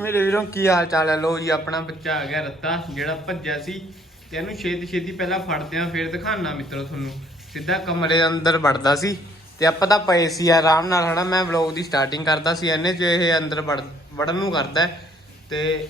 ਮੇਰੇ ਵੀਰੋ ਕੀ ਹਾਲ ਚਾਲ ਹੈ? ਲੋ ਜੀ, ਆਪਣਾ ਬੱਚਾ ਆ ਗਿਆ ਰੱਤਾ, ਜਿਹੜਾ ਭੱਜਿਆ ਸੀ ਤੇ ਇਹਨੂੰ ਛੇਤੀ ਛੇਤੀ ਪਹਿਲਾਂ ਫੜਦੇ ਆ ਫਿਰ ਦਿਖਾਣਾ ਮਿੱਤਰੋ ਤੁਹਾਨੂੰ। ਸਿੱਧਾ ਕਮਰੇ ਅੰਦਰ ਵੜਦਾ ਸੀ ਤੇ ਆਪਾਂ ਤਾਂ ਪਏ ਸੀ, ਆਰਾਮ ਨਾਲ ਹਨਾ, ਮੈਂ ਵਲੌਗ ਦੀ ਸਟਾਰਟਿੰਗ ਕਰਦਾ ਸੀ ਇਹਨੇ ਜੇ ਇਹ ਅੰਦਰ ਵੜ- ਵੜਨ ਨੂੰ ਕਰਦਾ ਹੈ ਤੇ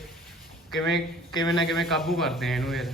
ਕਿਵੇਂ ਕਿਵੇਂ ਨਾ ਕਿਵੇਂ ਕਾਬੂ ਕਰਦੇ ਆ ਇਹਨੂੰ ਯਾਰ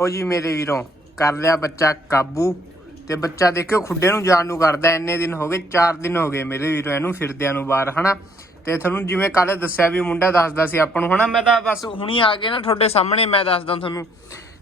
ਉਹ ਜੀ, ਮੇਰੇ ਵੀਰੋ ਕਰ ਲਿਆ ਬੱਚਾ ਕਾਬੂ ਤੇ ਬੱਚਾ ਦੇਖਿਓ ਖੁੱਡੇ ਨੂੰ ਜਾਣ ਨੂੰ ਕਰਦਾ, ਇੰਨੇ ਦਿਨ ਹੋ ਗਏ 4 ਦਿਨ ਹੋ ਗਏ ਮੇਰੇ ਵੀਰੋ ਇਹਨੂੰ ਫਿਰਦਿਆਂ ਨੂੰ ਬਾਹਰ, ਹਨਾ? ਤੇ ਤੁਹਾਨੂੰ ਜਿਵੇਂ ਕੱਲ ਦੱਸਿਆ ਵੀ ਮੁੰਡਾ ਦੱਸਦਾ ਸੀ ਆਪਾਂ ਨੂੰ, ਹਨਾ? ਮੈਂ ਤਾਂ ਬਸ ਹੁਣੀ ਆ ਕੇ ਨਾ ਤੁਹਾਡੇ ਸਾਹਮਣੇ ਮੈਂ ਦੱਸਦਾ ਤੁਹਾਨੂੰ।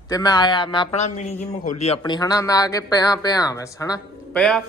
ਤੇ ਮੈਂ ਆਇਆ, ਮੈਂ ਆਪਣਾ ਮਿਨੀ ਜਿਮ ਖੋਲੀ ਆਪਣੀ, ਹਨਾ? ਮੈਂ ਆ ਕੇ ਪਿਆ ਪਿਆ ਬਸ, ਹਨਾ? ਪਿਆ।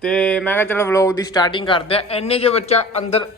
ਤੇ ਮੈਂ ਕਿਹਾ ਚਲੋ ਵਲੌਗ ਦੀ ਸਟਾਰਟਿੰਗ ਕਰਦੇ ਆ। ਇੰਨੇ ਜੇ ਬੱਚਾ ਅੰਦਰ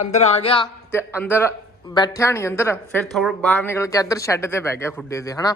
ਅੰਦਰ ਆ ਗਿਆ ਤੇ ਅੰਦਰ ਬੈਠਿਆ ਨਹੀਂ ਅੰਦਰ, ਫਿਰ ਥੋੜਾ ਬਾਹਰ ਨਿਕਲ ਕੇ ਇੱਧਰ ਸ਼ੈੱਡ ਤੇ ਬਹਿ ਗਿਆ ਖੁੱਡੇ ਤੇ, ਹਨਾ?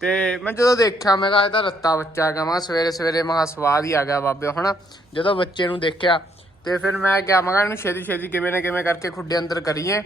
ਤੇ ਮੈਂ ਜਦੋਂ ਦੇਖਿਆ, ਮੈਂ ਕਿਹਾ ਇਹ ਤਾਂ ਰੱਤਾ ਬੱਚਾ ਹੈਗਾ। ਮੈਂ ਸਵੇਰੇ ਸਵੇਰੇ ਮੈਂ ਕਿਹਾ ਸਵਾਦ ਹੀ ਆ ਗਿਆ ਬਾਬੇ ਹਨਾ? ਜਦੋਂ ਬੱਚੇ ਨੂੰ ਦੇਖਿਆ ਤੇ ਫਿਰ ਮੈਂ ਕਿਹਾ, ਮੈਂ ਇਹਨੂੰ ਛੇਤੀ ਛੇਤੀ ਕਿਵੇਂ ਨਾ ਕਿਵੇਂ ਕਰਕੇ ਖੁੱਡੇ ਅੰਦਰ ਕਰੀਏ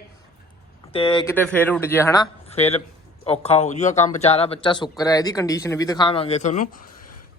ਤੇ ਕਿਤੇ ਫੇਰ ਉੱਡ ਜੇ, ਹਨਾ? ਫੇਰ ਔਖਾ ਹੋ ਜੂਗਾ ਕੰਮ, ਵਿਚਾਰਾ ਬੱਚਾ ਸੁੱਕ ਰਿਹਾ, ਇਹਦੀ ਕੰਡੀਸ਼ਨ ਵੀ ਦਿਖਾਵਾਂਗੇ ਤੁਹਾਨੂੰ।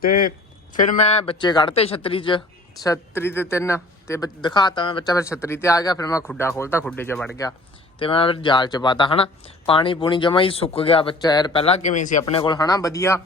ਤੇ ਫਿਰ ਮੈਂ ਬੱਚੇ ਕੱਢਤੇ ਛਤਰੀ 'ਚ, ਛਤਰੀ ਤੇ ਤਿੰਨ, ਤੇ ਬ- ਦਿਖਾਤਾ ਮੈਂ ਬੱਚਾ, ਫਿਰ ਛਤਰੀ ਤੇ ਆ ਗਿਆ, ਫਿਰ ਮੈਂ ਖੁੱਡਾ ਖੋਲਤਾ, ਖੁੱਡੇ 'ਚ ਵੜ ਗਿਆ। ਤੇ ਮੈਂ ਫਿਰ ਜਾਲ 'ਚ ਪਾਤਾ, ਹਨਾ? ਪਾਣੀ ਪੂਣੀ ਜਮਾ ਹੀ ਸੁੱਕ ਗਿਆ ਬੱਚਾ, ਯਾਰ ਪਹਿਲਾਂ ਕਿਵੇਂ ਸੀ ਆਪਣੇ ਕੋਲ, ਹਨਾ? ਵਧੀਆ।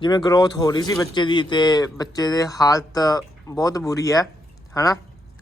ਜਿਵੇਂ ਗਰੋਥ ਹੋ ਰਹੀ ਸੀ ਬੱਚੇ ਦੀ, ਤੇ ਬੱਚੇ ਦੇ ਹਾਲਤ ਬਹੁਤ ਬੁਰੀ ਹੈ। ਹਨਾ?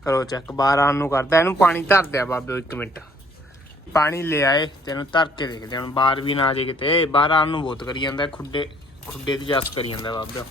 ਕਰੋ ਚੈੱਕ ਬਾਹਰ ਆਉਣ ਨੂੰ ਕਰਦਾ, ਇਹਨੂੰ ਪਾਣੀ ਧਰ ਦਿਆ ਬਾਬੇ ਇੱਕ ਮਿੰਟ। ਪਾਣੀ ਲੈ ਆਏ ਤੈਨੂੰ ਧਰ ਕੇ ਦੇਖਦੇ ਹੁਣ ਬਾਹਰ ਵੀ ਨਾ ਆ ਜੇ ਕਿਤੇ। ਬਾਹਰ ਆਉਣ ਨੂੰ ਬਹੁਤ ਕਰੀ ਜਾਂਦਾ ਖੁੱਡੇ ਖੁੱਡੇ ਦੀ ਜਸ ਕਰੀ ਜਾਂਦਾ ਬਾਬੇ।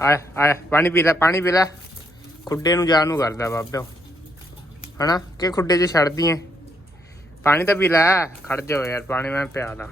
ਆਏ ਆਏ, ਪਾਣੀ ਪੀ ਲੈ, ਪਾਣੀ ਪੀ ਲੈ। ਖੁੱਡੇ ਨੂੰ ਜਾਣ ਨੂੰ ਕਰਦਾ ਬਾਬੇ ਹਨਾ? ਕਿ ਖੁੱਡੇ 'ਚ ਛੱਡਦੀ ਐ? ਪਾਣੀ ਤਾਂ ਪੀ ਲੈ, ਖੜ ਜਾਓ ਯਾਰ, ਪਾਣੀ ਮੈਂ ਪਿਆ ਦਾ।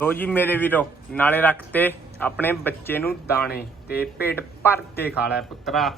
ਲੋ ਜੀ ਮੇਰੇ ਵੀਰੋ, ਨਾਲੇ ਰੱਖਤੇ। ਆਪਣੇ ਬੱਚੇ ਨੂੰ ਦਾਣੇ ਤੇ ਪੇਟ ਭਰ ਕੇ ਖਾ ਲਿਆ ਪੁੱਤਰਾ।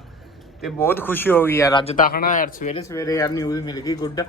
ਤੇ ਬਹੁਤ ਖੁਸ਼ੀ ਹੋ ਗਈ ਯਾਰ, ਅੱਜ ਤਾਂ ਹਨਾ ਯਾਰ, ਸਵੇਰੇ ਸਵੇਰੇ ਯਾਰ ਨਿਊਜ਼ ਮਿਲ ਗਈ ਗੁੱਡ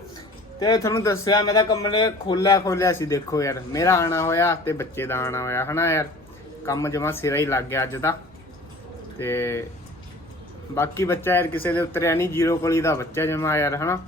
ਤੇ ਤੁਹਾਨੂੰ ਦੱਸਿਆ, ਮੈਂ ਤਾਂ ਕਮਰੇ ਖੋਲਿਆ ਖੋਲਿਆ ਸੀ, ਦੇਖੋ ਯਾਰ, ਮੇਰਾ ਆਣਾ ਹੋਇਆ ਤੇ ਬੱਚੇ ਦਾ ਆਣਾ ਹੋਇਆ, ਹਨਾ ਯਾਰ। ਕੰਮ ਜਮਾ ਸਿਰਾ ਹੀ ਲੱਗ ਗਿਆ ਅੱਜ ਦਾ ਤੇ ਬਾਕੀ ਬੱਚਾ ਯਾਰ ਕਿਸੇ ਦੇ ਉਤਰਿਆ ਨਹੀਂ, ਜ਼ੀਰੋ ਕੋਲੀ ਦਾ ਬੱਚਾ ਜਮਾ ਯਾਰ, ਹਨਾ।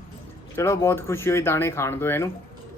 ਚਲੋ, ਬਹੁਤ ਖੁਸ਼ੀ ਹੋਈ ਦਾਣੇ ਖਾਣ ਤੋਂ ਇਹਨੂੰ।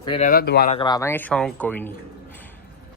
ਫਿਰ ਇਹਦਾ ਦੁਬਾਰਾ ਕਰਾ ਦਾਂਗੇ, ਸ਼ੌਂਕ ਕੋਈ ਨਹੀਂ।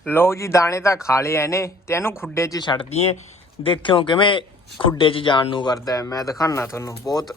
ਲਓ ਜੀ, ਦਾਣੇ ਤਾਂ ਖਾ ਲਏ ਇਹਨੇ ਤੇ ਇਹਨੂੰ ਖੁੱਡੇ 'ਚ ਛੱਡ ਦਈਏ। ਦੇਖਿਓ ਕਿਵੇਂ ਖੁੱਡੇ 'ਚ ਜਾਣ ਨੂੰ ਕਰਦਾ ਮੈਂ ਦਿਖਾਣਾ ਤੁਹਾਨੂੰ, ਬਹੁਤ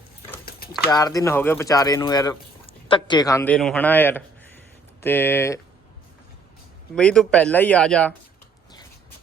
4 ਦਿਨ ਹੋ ਗਏ ਵਿਚਾਰੇ ਨੂੰ ਯਾਰ, ਧੱਕੇ ਖਾਂਦੇ ਨੂੰ, ਹਨਾ ਯਾਰ। ਤੇ ਬਈ ਤੂੰ ਪਹਿਲਾਂ ਹੀ ਆ ਜਾ।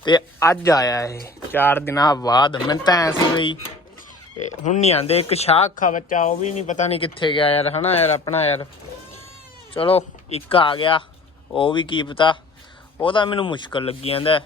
ਤੇ ਅੱਜ ਆਇਆ ਇਹ 4 ਦਿਨਾਂ ਬਾਅਦ। ਮੈਂ ਤਾਂ ਐ ਸੀ ਬਈ ਹੁਣ ਨਹੀਂ ਆਂਦੇ ਇੱਕ ਸ਼ਾਖਾ ਬੱਚਾ, ਉਹ ਵੀ ਨਹੀਂ ਪਤਾ ਨਹੀਂ ਕਿੱਥੇ ਗਿਆ ਯਾਰ, ਹਨਾ ਯਾਰ, ਆਪਣਾ ਯਾਰ। ਚਲੋ, ਇੱਕ ਆ ਗਿਆ, ਉਹ ਵੀ ਕੀ ਪਤਾ। ਉਹਦਾ ਮੈਨੂੰ ਮੁਸ਼ਕਲ ਲੱਗੀ ਜਾਂਦਾ।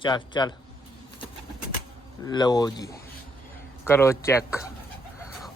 ਚੱਲ ਚੱਲ। ਲਓ ਜੀ। ਕਰੋ ਚੈੱਕ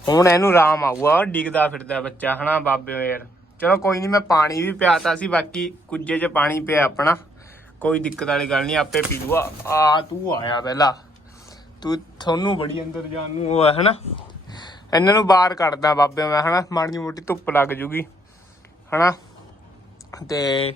ਹੁਣ ਇਹਨੂੰ ਆਰਾਮ ਆਊਗਾ, ਡਿੱਗਦਾ ਫਿਰਦਾ ਬੱਚਾ, ਹਨਾ ਬਾਬੇ ਯਾਰ। ਚਲੋ ਕੋਈ ਨਹੀਂ ਮੈਂ ਪਾਣੀ ਵੀ ਪਿਆਤਾ ਸੀ, ਬਾਕੀ ਕੁੱਜੇ 'ਚ ਪਾਣੀ ਪਿਆ ਆਪਣਾ। ਕੋਈ ਦਿੱਕਤ ਵਾਲੀ ਗੱਲ ਨਹੀਂ ਆਪੇ ਪੀ ਲੂਗਾ ਆ, ਤੂੰ ਆਇਆ ਪਹਿਲਾਂ। ਤੂੰ ਤੁਹਾਨੂੰ ਬੜੀ ਅੰਦਰ ਜਾਣ ਨੂੰ ਉਹ ਹੈ, ਹਨਾ। ਇਹਨਾਂ ਨੂੰ ਬਾਹਰ ਕੱਢਦਾ ਬਾਬੇ ਮੈਂ, ਹਨਾ। ਮਾੜੀ ਮੋਟੀ ਧੁੱਪ ਲੱਗ ਜੂਗੀ, ਹਨਾ। ਤੇ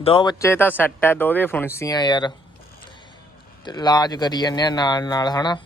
ਦੋ ਬੱਚੇ ਤਾਂ ਸੈੱਟ ਹੈ ਦੋ ਦੇ ਫੁਣਸੀਆਂ ਯਾਰ। ਤੇ ਇਲਾਜ ਕਰੀ ਜਾਂਦੇ ਆ ਨਾਲ ਨਾਲ, ਹਨਾ?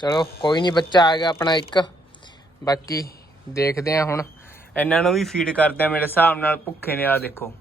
ਚਲੋ, ਕੋਈ ਨਹੀਂ ਬੱਚਾ ਆ ਗਿਆ ਆਪਣਾ ਇੱਕ। ਬਾਕੀ ਦੇਖਦੇ ਆ ਹੁਣ। ਇਹਨਾਂ ਨੂੰ ਵੀ ਫੀਡ ਕਰਦੇ ਆ ਮੇਰੇ ਹਿਸਾਬ ਨਾਲ, ਭੁੱਖੇ ਨੇ ਆ ਦੇਖੋ।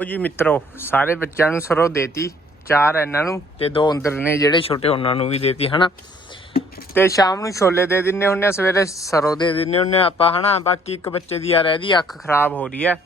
ਉਹ ਜੀ ਮਿੱਤਰੋ, ਸਾਰੇ ਬੱਚਿਆਂ ਨੂੰ ਸਰੋਂ ਦੇਤੀ, ਚਾਰ ਇਹਨਾਂ ਨੂੰ ਤੇ ਦੋ ਅੰਦਰ ਨੇ ਜਿਹੜੇ ਛੋਟੇ, ਉਹਨਾਂ ਨੂੰ ਵੀ ਦੇਤੀ, ਹਨਾ? ਤੇ ਸ਼ਾਮ ਨੂੰ ਛੋਲੇ ਦੇ ਦਿੰਨੇ ਹੁੰਨੇ ਆ, ਸਵੇਰੇ ਸਰੋਂ ਦੇ ਦਿੰਨੇ ਹੁੰਨੇ ਆ ਆਪਾਂ, ਹਨਾ? ਬਾਕੀ ਇੱਕ ਬੱਚੇ ਦੀ ਯਾਰ ਇਹਦੀ ਅੱਖ ਖਰਾਬ ਹੋ ਰਹੀ ਹੈ।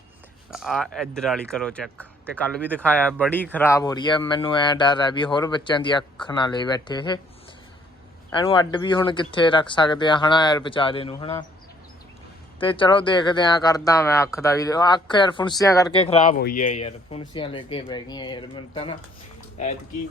ਆ ਇੱਧਰ ਵਾਲੀ ਕਰੋ ਚੈੱਕ ਤੇ ਕੱਲ ਵੀ ਦਿਖਾਇਆ, ਬੜੀ ਖਰਾਬ ਹੋ ਰਹੀ ਹੈ ਮੈਨੂੰ ਐ ਡਰ ਹੈ ਵੀ ਹੋਰ ਬੱਚਿਆਂ ਦੀ ਅੱਖ ਨਾ ਲੈ ਬੈਠੇ ਇਹ। ਇਹਨੂੰ ਅੱਡ ਵੀ ਹੁਣ ਕਿੱਥੇ ਰੱਖ ਸਕਦੇ ਆ, ਹਨਾ, ਯਾਰ ਵਿਚਾਰੇ ਨੂੰ ਹਨਾ। ਤੇ ਚਲੋ ਦੇਖਦੇ ਆ, ਕਰਦਾ ਮੈਂ ਅੱਖ ਦਾ ਵੀ। ਅੱਖ ਯਾਰ ਫੁੰਸੀਆਂ ਕਰਕੇ ਖਰਾਬ ਹੋਈ ਹੈ ਯਾਰ, ਫੁੰਸੀਆਂ ਲੈ ਕੇ ਬਹਿ ਗਈਆਂ ਯਾਰ, ਮੈਨੂੰ ਤਾਂ ਨਾ ਐਤਕੀ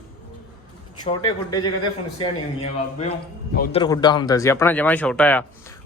ਛੋਟੇ ਖੁੱਡੇ 'ਚ ਕਦੇ ਫੁੰਸੀਆਂ ਨਹੀਂ ਹੋਈਆਂ ਬਾਬਿਓ। ਉਧਰ ਖੁੱਡਾ ਹੁੰਦਾ ਸੀ, ਆਪਣਾ ਜਮਾ ਛੋਟਾ ਆ।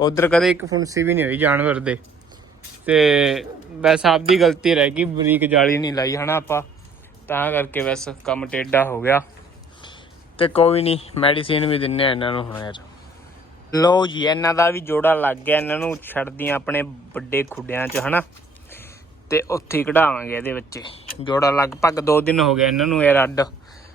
ਉਧਰ ਕਦੇ ਇੱਕ ਫੁੰਸੀ ਵੀ ਨਹੀਂ ਹੋਈ ਜਾਨਵਰ ਦੇ। ਤੇ ਬਸ ਆਪਦੀ ਗਲਤੀ ਰਹਿ ਗਈ, ਬਰੀਕ ਜਾਲੀ ਨਹੀਂ ਲਾਈ ਹਨਾ ਆਪਾਂ। ਤਾਂ ਕਰਕੇ ਬਸ ਕੰਮ ਟੇਢਾ ਹੋ ਗਿਆ। ਤੇ ਕੋਈ ਨਹੀਂ, ਮੈਡੀਸਿਨ ਵੀ ਦਿੰਨੇ ਆ ਇਹਨਾਂ ਨੂੰ ਹੁਣ ਯਾਰ। ਲੋ ਜੀ, ਇਹਨਾਂ ਦਾ ਵੀ ਜੋੜਾ ਲੱਗ ਗਿਆ, ਇਹਨਾਂ ਨੂੰ ਛੱਡਦੀਆਂ ਆਪਣੇ ਵੱਡੇ ਖੁੱਡਿਆਂ 'ਚ ਹਨਾ। ਤੇ ਉੱਥੇ ਹੀ ਕਢਾਵਾਂਗੇ ਇਹਦੇ ਵਿੱਚ। ਜੋੜਾ ਲਗਭਗ 2 ਦਿਨ ਹੋ ਗਏ ਇਹਨਾਂ ਨੂੰ ਯਾਰ ਅੱਡ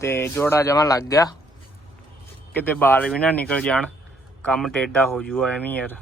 ਤੇ ਜੋੜਾ ਜਮਾ ਲੱਗ ਗਿਆ। ਕਿਤੇ ਬਾਲ ਵੀ ਨਾ ਨਿਕਲ ਜਾਣ। ਕੰਮ ਟੇਢਾ ਹੋ ਜੂਗਾ ਐਵੇਂ ਯਾਰ।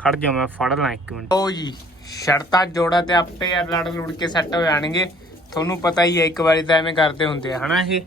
ਖੜ ਜਾ ਮੈਂ ਫੜ ਲਾਂ ਇੱਕ ਮਿੰਟ। ਲੋ ਜੀ, ਸ਼ਰਤਾਂ ਜੋੜਾ ਤੇ ਆਪੇ ਯਾਰ ਲੜ ਲੁੜ ਕੇ ਸੈੱਟ ਹੋ ਜਾਣਗੇ। ਤੁਹਾਨੂੰ ਪਤਾ ਹੀ ਹੈ, ਇੱਕ ਵਾਰੀ ਤਾਂ ਐਵੇਂ ਕਰਦੇ ਹੁੰਦੇ ਆ, ਹਨਾ ਇਹ?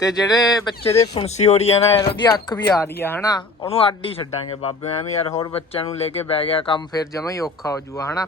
ਤੇ ਜਿਹੜੇ ਬੱਚੇ ਦੇ ਫੁੰਸੀ ਹੋ ਰਹੀ ਹੈ ਨਾ ਯਾਰ ਉਹਦੀ ਅੱਖ ਵੀ ਆ ਰਹੀ ਹੈ ਹਨਾ? ਉਹਨੂੰ ਅੱਡ ਹੀ ਛੱਡਾਂਗੇ ਬਾਬੇ, ਐਵੇਂ ਯਾਰ ਹੋਰ ਬੱਚਿਆਂ ਨੂੰ ਲੈ ਕੇ ਬਹਿ ਗਿਆ, ਕੰਮ ਫਿਰ ਜਮਾ ਹੀ ਔਖਾ ਹੋ ਜੂਗਾ ਹਨਾ?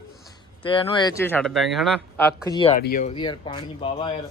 ਤੇ ਇਹਨੂੰ ਇਹ ਚ ਛੱਡ ਦਾਂਗੇ, ਹਨਾ? ਅੱਖ ਜੀ ਆ ਰਹੀ ਹੈ ਉਹਦੀ, ਯਾਰ ਪਾਣੀ ਬਾਵਾ ਯਾਰ।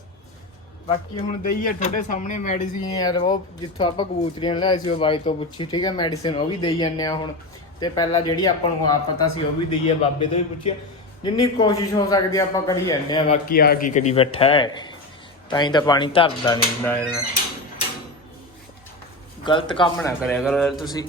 ਬਾਕੀ ਹੁਣ ਦਈਏ ਤੁਹਾਡੇ ਸਾਹਮਣੇ ਮੈਡੀਸਿਨ ਯਾਰ, ਉਹ ਜਿੱਥੋਂ ਆਪਾਂ ਕਬੂਤਰੀਆਂ ਲਿਆਏ ਸੀ, ਉਹ ਬਾਈ ਤੋਂ ਪੁੱਛੀ, ਠੀਕ ਹੈ? ਮੈਡੀਸਿਨ ਉਹ ਵੀ ਦੇਈ ਜਾਂਦੇ ਆ ਹੁਣ। ਤੇ ਪਹਿਲਾਂ ਜਿਹੜੀ ਆਪਾਂ ਨੂੰ ਆਪ ਪਤਾ ਸੀ ਉਹ ਵੀ ਦਈਏ, ਬਾਬੇ ਤੋਂ ਵੀ ਪੁੱਛਿਆ ਜਿੰਨੀ ਕੋਸ਼ਿਸ਼ ਹੋ ਸਕਦੀ ਆਪਾਂ ਕਰੀ ਜਾਂਦੇ ਆ, ਬਾਕੀ ਆ ਕੀ ਕਰੀ ਬੈਠਾ ਹੈ। ਤਾਂ ਹੀ ਤਾਂ ਪਾਣੀ ਧਰਦਾ ਨਹੀਂ ਹੁੰਦਾ ਯਾਰ ਗਲਤ ਕੰਮ ਨਾ ਕਰਿਆ ਕਰੋ ਯਾਰ ਤੁਸੀਂ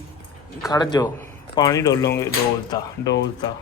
ਖੜ ਜਾਓ। ਪਾਣੀ ਡੋਲੋਗੇ, ਡੋਲਤਾ ਡੋਲਤਾ।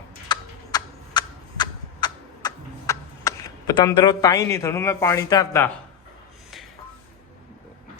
ਪਤੰਦਰੋ, ਤਾਂ ਹੀ ਨਹੀਂ ਤੁਹਾਨੂੰ ਮੈਂ ਪਾਣੀ ਧਰਦਾ।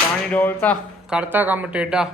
ਪਾਣੀ ਡੋਲਤਾ, ਕਰਤਾ ਕੰਮ ਟੇਡਾ।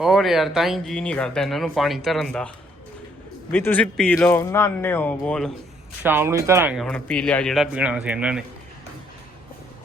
ਹੋਰ ਯਾਰ, ਤਾਂ ਹੀ ਜੀ ਨਹੀਂ ਕਰਦਾ ਇਹਨਾਂ ਨੂੰ ਪਾਣੀ ਧਰਨ ਦਾ। ਵੀ ਤੁਸੀਂ ਪੀ ਲਓ, ਨਾਨੇ ਹੋ ਬੋਲ। ਸ਼ਾਮ ਨੂੰ ਹੀ ਧਰਾਂਗੇ ਹੁਣ, ਪੀ ਲਿਆ ਜਿਹੜਾ ਪੀਣਾ ਸੀ ਇਹਨਾਂ ਨੇ।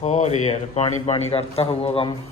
ਹੋਰ ਯਾਰ, ਪਾਣੀ ਪਾਣੀ ਕਰਤਾ ਹੋਊਗਾ ਕੰਮ।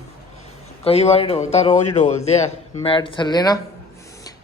ਕਈ ਵਾਰੀ ਡੋਲਤਾ ਰੋਜ਼ ਡੋਲਦੇ ਆ, ਮੈਟ ਥੱਲੇ ਨਾ,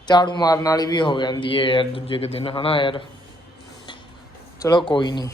ਝਾੜੂ ਮਾਰਨ ਵਾਲੀ ਵੀ ਹੋ ਜਾਂਦੀ ਹੈ ਯਾਰ, ਦੂਜੇ ਕੁ ਦਿਨ, ਹਨਾ ਯਾਰ। ਚਲੋ ਕੋਈ ਨਹੀਂ।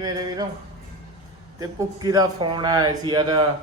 ਮੇਰੇ ਵੀਰੋ, ਤੇ ਪੁੱਕੀ ਦਾ ਫੋਨ ਆਇਆ ਸੀ ਯਾਰ,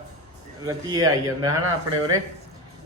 ਰਤੀਏ ਆਈ ਜਾਂਦਾ, ਹਨਾ, ਆਪਣੇ ਉਰੇ।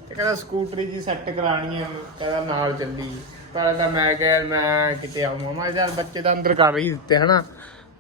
ਤੇ ਕਹਿੰਦਾ ਸਕੂਟਰੀ ਜੀ ਸੈੱਟ ਕਰਾਣੀ ਹੈ ਕਹਿੰਦਾ ਨਾਲ ਚੱਲੀ। ਪਰ ਤਾਂ ਮੈਂ ਕਿਹਾ ਯਾਰ ਮੈਂ ਕਿਤੇ ਆਉਂ ਮੈਂ ਯਾਰ ਬੱਚੇ ਤਾਂ ਅੰਦਰ ਕਰ ਹੀ ਦਿੱਤੇ, ਹਨਾ।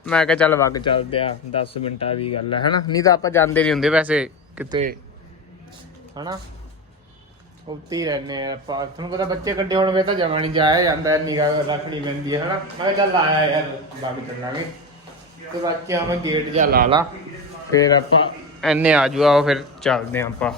ਮੈਂ ਕਿਹਾ ਚੱਲ ਵਗ ਚੱਲਦੇ ਆ 10 ਮਿੰਟਾਂ ਦੀ ਗੱਲ ਹੈ ਹਨਾ। ਨਹੀਂ ਤਾਂ ਆਪਾਂ ਜਾਂਦੇ ਨਹੀਂ ਹੁੰਦੇ ਵੈਸੇ ਕਿਤੇ, ਹਨਾ। ਉੱਤੇ ਹੀ ਰਹਿੰਦੇ ਆ ਆਪਾਂ। ਤੁਹਾਨੂੰ ਪਤਾ ਬੱਚੇ ਕੱਢੇ ਹੋਣ ਵੇ ਤਾਂ ਜਮਾ ਨਹੀਂ ਜਾਇਆ ਜਾਂਦਾ ਨਿਗਾਹ ਰੱਖਣੀ ਪੈਂਦੀ ਹੈ ਹਨਾ। ਮੈਂ ਕਿਹਾ ਚੱਲ ਆਇਆ ਯਾਰ, ਵਗ ਚੱਲਾਂਗੇ। ਤੇ ਬਾਕੀ ਆ ਗੇਟ ਜਾ ਲਾ ਲਾ, ਫਿਰ ਆਪਾਂ ਐਨੇ ਆ ਜੂਆ, ਉਹ ਫਿਰ ਚੱਲਦੇ ਆਂ ਆਪਾਂ।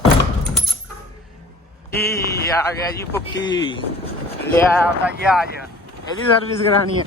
ਆ ਗਿਆ ਜੀ ਪੁੱਕੀ ਲਿਆ ਆਪਦਾ ਜਹਾਜ਼। ਇਹਦੀ ਸਰਵਿਸ ਕਰਾਣੀ ਹੈ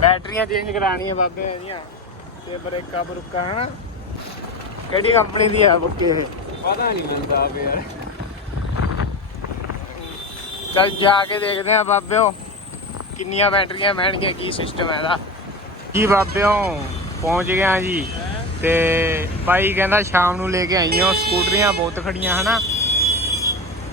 ਬੈਟਰੀਆਂ ਚੇਂਜ ਕਰਾਣੀਆਂ ਬਾਬੇ ਇਹਦੀਆਂ। ਤੇ ਬ੍ਰੇਕਾਂ ਬਰੁੱਕਾਂ ਹਨਾ? ਕਿਹੜੀ ਕੰਪਨੀ ਦੀ ਆ ਪੁੱਕੀ ਇਹ? ਪਤਾ ਨਹੀਂ ਮੈਨੂੰ ਆਪ ਯਾਰ। ਚੱਲ ਜਾ ਕੇ ਦੇਖਦੇ ਆ ਬਾਬਿਓ ਕਿੰਨੀਆਂ ਬੈਟਰੀਆਂ ਬਹਿਣਗੀਆਂ ਕੀ ਸਿਸਟਮ ਹੈ ਇਹਦਾ। ਜੀ ਬਾਬਿਓ ਪਹੁੰਚ ਗਿਆ ਜੀ। ਤੇ ਬਾਈ ਕਹਿੰਦਾ ਸ਼ਾਮ ਨੂੰ ਲੈ ਕੇ ਆਈਓ ਸਕੂਟਰੀਆਂ ਬਹੁਤ ਖੜੀਆਂ ਹਨਾ?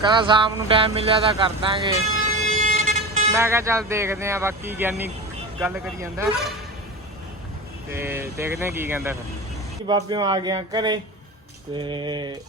ਕਹਿੰਦਾ ਸ਼ਾਮ ਨੂੰ ਟਾਈਮ ਮਿਲਿਆ ਤਾਂ ਕਰ ਦਾਂਗੇ। ਮੈਂ ਕਿਹਾ ਚੱਲ ਦੇਖਦੇ ਆ ਬਾਕੀ ਗਿਆਨੀ ਗੱਲ ਕਰੀ ਜਾਂਦਾ। ਤੇ ਦੇਖਦੇ ਆ ਕੀ ਕਹਿੰਦਾ ਫਿਰ। ਜੀ ਬਾਬਿਓ ਆ ਗਿਆ ਘਰੇ ਤੇ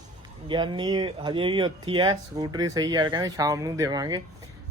ਗਿਆਨੀ ਹਜੇ ਵੀ ਉੱਥੇ ਹੈ, ਸਕੂਟਰੀ ਸਹੀ ਹੈ ਕਹਿੰਦੇ ਸ਼ਾਮ ਨੂੰ ਦੇਵਾਂਗੇ।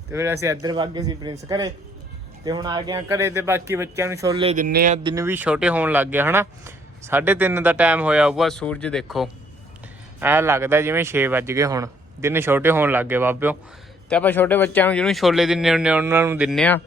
ਤੇ ਫਿਰ ਅਸੀਂ ਇੱਧਰ ਵਾਗੇ ਸੀ ਪ੍ਰਿੰਸ ਘਰੇ। ਤੇ ਹੁਣ ਆ ਗਿਆ ਘਰੇ ਤੇ ਬਾਕੀ ਬੱਚਿਆਂ ਨੂੰ ਛੋਲੇ ਦਿੰਨੇ ਆ। ਦਿਨ ਵੀ ਛੋਟੇ ਹੋਣ ਲੱਗ ਗਏ, ਹਨਾ? 3:30 ਦਾ ਟਾਈਮ ਹੋਇਆ ਹੋਊਗਾ, ਸੂਰਜ ਦੇਖੋ। ਐ ਲੱਗਦਾ ਜਿਵੇਂ 6 ਵੱਜ ਗਏ ਹੁਣ। ਦਿਨ ਛੋਟੇ ਹੋਣ ਲੱਗ ਗਏ ਬਾਬਿਓ। ਤੇ ਆਪਾਂ ਛੋਟੇ ਬੱਚਿਆਂ ਨੂੰ ਜਿਹਨੂੰ ਛੋਲੇ ਦਿੰਨੇ ਹੁੰਨੇ ਆ, ਉਹਨਾਂ ਨੂੰ ਦਿੰਨੇ ਆ।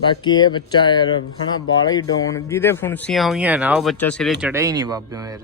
ਬਾਕੀ ਇਹ ਬੱਚਾ ਯਾਰ ਹਨਾ ਬਾਲਾ ਹੀ ਡਾਉਣ ਜਿਹਦੇ ਫੁੰਸੀਆਂ ਹੋਈਆਂ ਨਾ ਉਹ ਬੱਚਾ ਸਿਰੇ ਚੜਿਆ ਹੀ ਨਹੀਂ ਬਾਬਿਓ ਯਾਰ।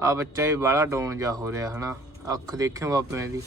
ਆ ਬੱਚਾ ਵੀ ਬਾਲਾ ਡਾਉਣ ਜਾ ਹੋ ਰਿਹਾ ਹਨਾ। ਅੱਖ ਦੇਖਿਓ ਬਾਬਿਆਂ ਦੀ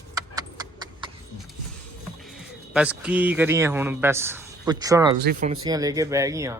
ਬਸ ਕੀ ਕਰੀਏ ਹੁਣ ਬਸ ਪੁੱਛੋ ਨਾ ਤੁਸੀਂ ਫੁੰਸੀਆਂ ਲੈ ਕੇ ਬਹਿ ਗਈਆਂ।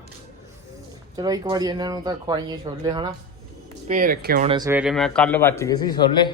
ਚਲੋ ਇੱਕ ਵਾਰੀ ਇਹਨਾਂ ਨੂੰ ਤਾਂ ਖਵਾਈਏ ਛੋਲੇ ਹਨਾ। ਭੇ ਰੱਖੇ ਹੁਣ ਸਵੇਰੇ ਮੈਂ ਕੱਲ ਬਚ ਗਏ ਸੀ ਛੋਲੇ।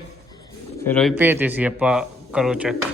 ਫਿਰ ਉਹ ਹੀ ਭੇਜਦੇ ਸੀ ਆਪਾਂ ਕਰੋ ਚੈੱਕ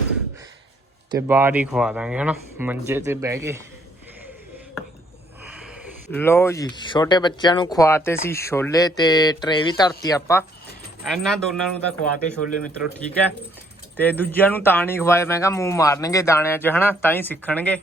ਤੇ ਬਾਹਰ ਹੀ ਖਵਾ ਦਾਂਗੇ, ਹਨਾ? ਮੰਜੇ ਤੇ ਬਹਿ ਕੇ। ਲੋ ਜੀ, ਛੋਟੇ ਬੱਚਿਆਂ ਨੂੰ ਖਵਾਤੇ ਸੀ ਛੋਲੇ ਤੇ ਟਰੇ ਵੀ ਧਰਤੀ ਆਪਾਂ। ਇਹਨਾਂ ਦੋਨਾਂ ਨੂੰ ਤਾਂ ਖਵਾਤੇ ਛੋਲੇ ਮਿੱਤਰੋ, ਠੀਕ ਹੈ? ਤੇ ਦੂਜਿਆਂ ਨੂੰ ਤਾਂ ਨਹੀਂ ਖਵਾਏ, ਮੈਂ ਕਿਹਾ ਮੂੰਹ ਮਾਰਨਗੇ ਦਾਣਿਆਂ 'ਚ, ਹਨਾ? ਤਾਂ ਹੀ ਸਿੱਖਣਗੇ।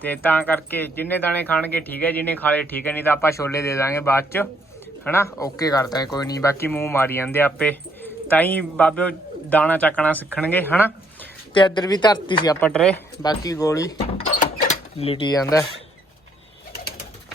ਤੇ ਤਾਂ ਕਰਕੇ ਜਿੰਨੇ ਦਾਣੇ ਖਾਣਗੇ ਠੀਕ ਹੈ, ਜਿੰਨੇ ਖਾਲੇ ਠੀਕ ਹੈ, ਨਹੀਂ ਤਾਂ ਆਪਾਂ ਛੋਲੇ ਦੇ ਦਾਂਗੇ ਬਾਅਦ 'ਚ, ਹਨਾ? ਓਕੇ ਕਰਦਾ ਕੋਈ ਨਹੀਂ, ਬਾਕੀ ਮੂੰਹ ਮਾਰੀ ਜਾਂਦੇ ਆਪੇ। ਤਾਂ ਹੀ ਬਾਬੇ ਦਾਣਾ ਚੱਕਣਾ ਸਿੱਖਣਗੇ, ਹਨਾ? ਤੇ ਇੱਧਰ ਵੀ ਧਰਤੀ ਸੀ ਆਪਾਂ ਟਰੇ, ਬਾਕੀ ਗੋਲੀ ਲਿਟੀ ਜਾਂਦਾ।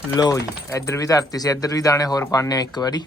ਲੋ ਜੀ, ਇੱਧਰ ਵੀ ਧਰਤੀ ਸੀ, ਇੱਧਰ ਵੀ ਦਾਣੇ ਹੋਰ ਪਾਣੇ ਆ ਇੱਕ ਵਾਰੀ।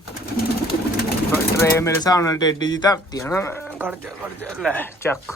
ਟਰੇ ਮੇਰੇ ਹਿਸਾਬ ਨਾਲ ਟੇਡੀ ਦੀ ਧਰਤੀ ਹੈ ਨਾ ਖੜ ਜਾ ਖੜ ਜਾ, ਲੈ, ਚੱਕ।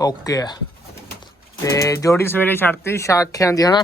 ਓਕੇ ਤੇ ਜੋੜੀ ਸਵੇਰੇ ਛੱਡਤੀ ਸ਼ਾਖਿਆਂ ਦੀ, ਹਨਾ?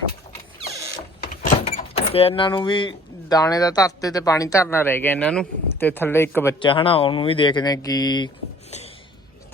ਤੇ ਇਹਨਾਂ ਨੂੰ ਵੀ ਦਾਣੇ ਦਾ ਧਰਤੇ ਤੇ ਪਾਣੀ ਧਰਨਾ ਰਹਿ ਗਿਆ ਇਹਨਾਂ ਨੂੰ। ਤੇ ਥੱਲੇ ਇੱਕ ਬੱਚਾ, ਹਨਾ? ਉਹਨੂੰ ਵੀ ਦੇਖਦੇ ਆ ਕਿ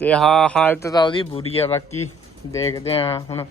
ਤੇ ਹਾਂ ਹਾਲਤ ਤਾਂ ਉਹਦੀ ਬੁਰੀ ਆ, ਬਾਕੀ ਦੇਖਦੇ ਆ ਹੁਣ।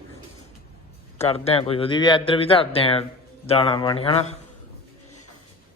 ਕਰਦੇ ਆ ਕੋਈ ਉਹਦੀ ਵੀ ਇੱਧਰ ਵੀ ਧਰਦੇ ਆ ਦਾਣਾ ਪਾਣੀ, ਹਨਾ?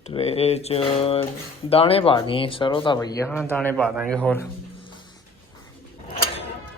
ਟਰੇ ਚ ਦਾਣੇ ਪਾ ਦੀ ਸਰੋਂ ਤਾਂ ਭਈਆ ਹਨਾ? ਦਾਣੇ ਪਾ ਦਾਂਗੇ ਹੋਰ।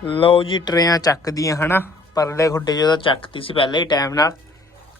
ਲਓ ਜੀ, ਟਰੇਆਂ ਚੱਕਦੀਆਂ, ਹਨਾ? ਪਰਲੇ ਖੁੱਡੇ ਜਦੋਂ ਚੱਕਤੀ ਸੀ ਪਹਿਲਾਂ ਹੀ ਟਾਈਮ ਨਾਲ,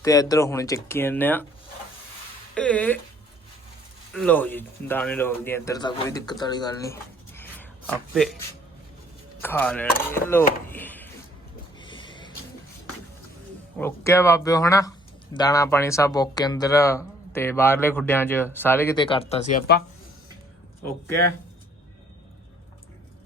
ਤੇ ਇੱਧਰੋਂ ਹੁਣ ਚੱਕੀ ਜਾਂਦੇ ਆ। ਇਹ ਲਓ ਜੀ, ਦਾਣੇ ਡੋਲਦੀ ਇੱਧਰ ਤਾਂ ਕੋਈ ਦਿੱਕਤ ਵਾਲੀ ਗੱਲ ਨਹੀਂ। ਆਪੇ ਖਾ ਲੈਣਗੇ ਲਓ ਜੀ। ਓਕੇ ਬਾਬਿਓ, ਹਨਾ? ਦਾਣਾ ਪਾਣੀ ਸਭ ਓਕੇ ਅੰਦਰ ਤੇ ਬਾਹਰਲੇ ਖੁੱਡਿਆਂ 'ਚ ਸਾਰੇ ਕਿਤੇ ਕਰਤਾ ਸੀ ਆਪਾਂ। ਓਕੇ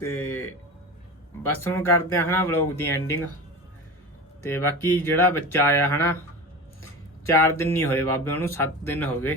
ਤੇ ਬਸ ਹੁਣ ਕਰਦੇ ਆ, ਹਨਾ ਵਲੌਗ ਦੀ ਐਂਡਿੰਗ ਤੇ ਬਾਕੀ ਜਿਹੜਾ ਬੱਚਾ ਆਇਆ, ਹਨਾ 4 ਦਿਨ ਨਹੀਂ ਹੋਏ ਬਾਬੇ ਉਹਨੂੰ 7 ਦਿਨ ਹੋ ਗਏ।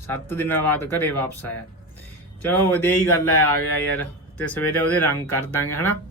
7 ਦਿਨਾਂ ਬਾਅਦ ਘਰੇ ਵਾਪਸ ਆਇਆ। ਚਲੋ, ਵਧੀਆ ਹੀ ਗੱਲ ਹੈ, ਆ ਗਿਆ ਯਾਰ। ਤੇ ਸਵੇਰੇ ਉਹਦੇ ਰੰਗ ਕਰ ਦਾਂਗੇ ਹਨਾ?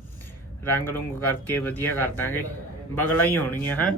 ਰੰਗ ਰੁੰਗ ਕਰਕੇ ਵਧੀਆ ਕਰ ਦਾਂਗੇ। ਬਗਲਾ ਹੀ ਹੋਣਗੀਆਂ ਹੈ?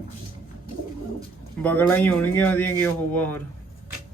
ਬਗਲਾ ਹੀ ਹੋਣਗੀਆਂ ਉਹਦੀਆਂ ਕੀ ਹੋਊਗਾ ਹੋਰ।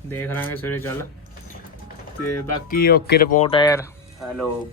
ਦੇਖ ਲਾਂਗੇ ਸਵੇਰੇ ਚੱਲ। ਤੇ ਬਾਕੀ ਓਕੇ ਰਿਪੋਰਟ ਹੈ ਯਾਰ। ਹੈਲੋ।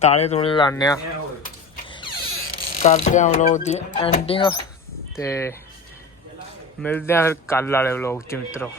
ਤਾਲੇ ਤੋਲੇ ਲਾਣੇ ਆ। ਕਰਦੇ ਆ ਵਲੋਗ ਦੀ ਐਂਡਿੰਗ ਤੇ ਮਿਲਦੇ ਆ ਫਿਰ ਕੱਲ ਵਾਲੇ ਵਲੋਗ ਚ ਮਿੱਤਰੋ।